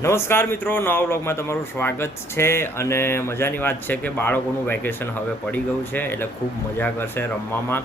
નમસ્કાર મિત્રો, નવા બ્લોગમાં તમારું સ્વાગત છે અને મજાની વાત છે કે બાળકોનું વેકેશન હવે પડી ગયું છે એટલે ખૂબ મજા કરશે રમવામાં.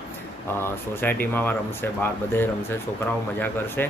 સોસાયટીમાં રમશે, બહાર બધે રમશે, છોકરાઓ મજા કરશે.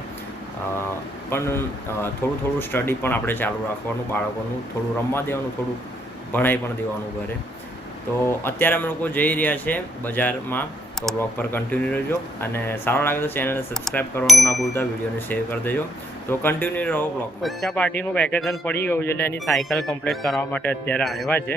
પણ થોડું થોડું સ્ટડી પણ આપણે ચાલુ રાખવાનું, બાળકોનું થોડું રમવા દેવાનું, થોડું ભણાઈ પણ દેવાનું ઘરે. તો અત્યારે અમે લોકો જઈ રહ્યા છે બજારમાં. તો બ્લોગ પર કન્ટિન્યુ રહેજો. અને સારો લાગે તો ચેનલને સબસ્ક્રાઈબ કરવાનું ના ભૂલતા, વિડીયોને શેર કરી દેજો. તો કન્ટિન્યુ રહો બ્લોગ બચ્ચા પાર્ટીનું વેકેશન પડી ગયું છે, એટલે એની સાયકલ કમ્પ્લીટ કરવા માટે અત્યારે આવ્યા છે.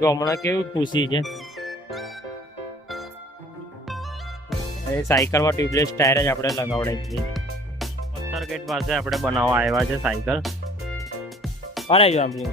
તો હમણાં કેવું ખુશી છે? એ સાયકલમાં ટ્યુબલેસ ટાયર જ આપણે લગાવડાવી છીએ પથ્થર ગેટ પાસે આપણે બનાવવા આવ્યા છે સાયકલ અરે જો આપણી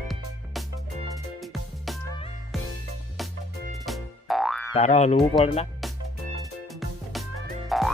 તારે હલવું પડલા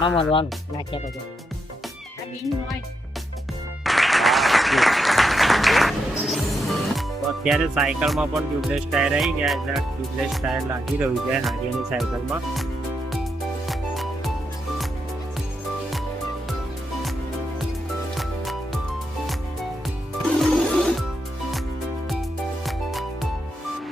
ના. મળવાનું. નાખ્યા પછી અત્યારે સાયકલમાં પણ ટ્યુબલેસ ટાયર આવી ગયા એટલે ટ્યુબલેસ ટાયર લાગી રહ્યું છે. હારિયાની સાયકલમાં.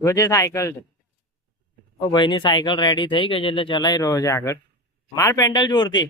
જો જે સાયકલ છે ઓ ભાઈની સાયકલ રેડી થઈ ગઈ છે એટલે ચલાવી રહ્યો છે આગળ માર પેન્ડલ જોરથી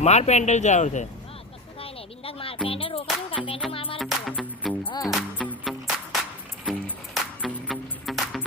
માર પેન્ડલ જાવ છે હા કશું થાય નહીં બિંદાસ માર પેન્ડલ રોકો છું કામ પેન્ડલ માર માર જ કરવાનું હા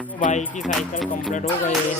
तो भाई की साइकिल कंप्लीट हो गई है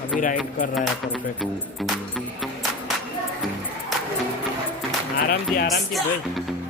अभी राइड कर रहा है परफेक्ट આરામથી આરામથી ભાઈ તો કઈ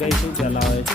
કઈ શું ચલાવે છે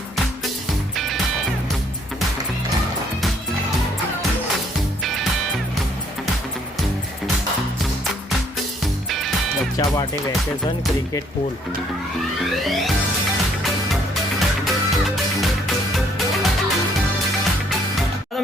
બચ્ચા માટે વેકેશન, ક્રિકેટ ફૂલ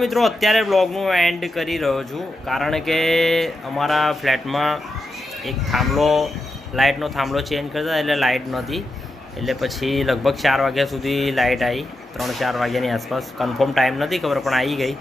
મિત્રો, અત્યારે બ્લોગનું એન્ડ કરી રહ્યો છું. કારણ કે અમારા ફ્લેટમાં એક થાંભલો લાઇટનો થાંભલો ચેન્જ કરતા એટલે લાઇટ નહોતી. એટલે પછી લગભગ ચાર વાગ્યા સુધી લાઇટ આવી ત્રણ, ચાર વાગ્યાની આસપાસ. કન્ફર્મ ટાઈમ નથી ખબર, પણ આવી ગઈ.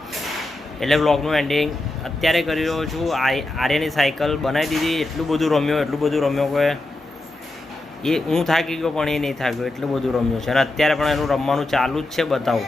એટલે બ્લોગનું એન્ડિંગ અત્યારે કરી રહ્યો છું. આર્યની સાયકલ બનાવી દીધી. એટલું બધું રમ્યો, એટલું બધું રમ્યો કે એ હું થાકી ગયો, પણ એ નહીં થાક્યો. એટલું બધું રમ્યો છે. અને અત્યારે પણ એનું રમવાનું ચાલુ જ છે, બતાવું.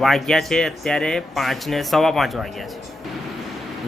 વાગ્યા છે અત્યારે પાંચને સવા પાંચ વાગ્યા છે.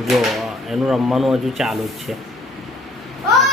જો, એનું રમવાનું હજુ ચાલુ જ છે.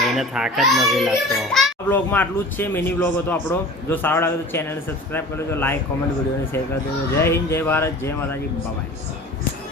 એને થાક જ નથી લાગતો. બ્લોગમાં આટલું જ છે મિની બ્લોગ હતો આપણો. જો સારો લાગે તો ચેનલને સબસ્ક્રાઈબ કરજો લાઈક કોમેન્ટ વિડીયોને શેર કરજો જય હિન્દ, જય ભારત, જય માતાજી બાય